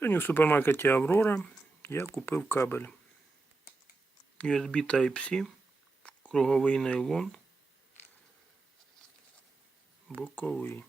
Сьогодні в супермаркеті Аврора я купив кабель USB Type-C, круговий нейлон, боковий.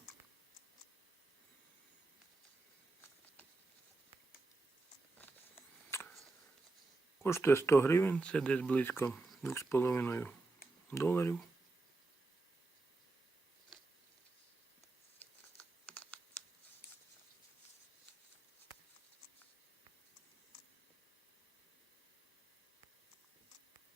Коштує 100 гривень, це десь близько 2,5 доларів.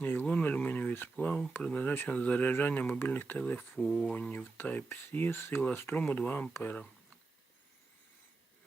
Нейлон, алюмінієвий сплав, призначений заряджання мобільних телефонів. Type-C, сила струму 2 А.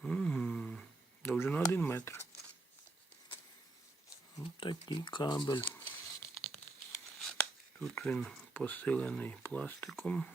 Угу. Довжина 1 метр. Ось такий кабель. Тут він посилений пластиком.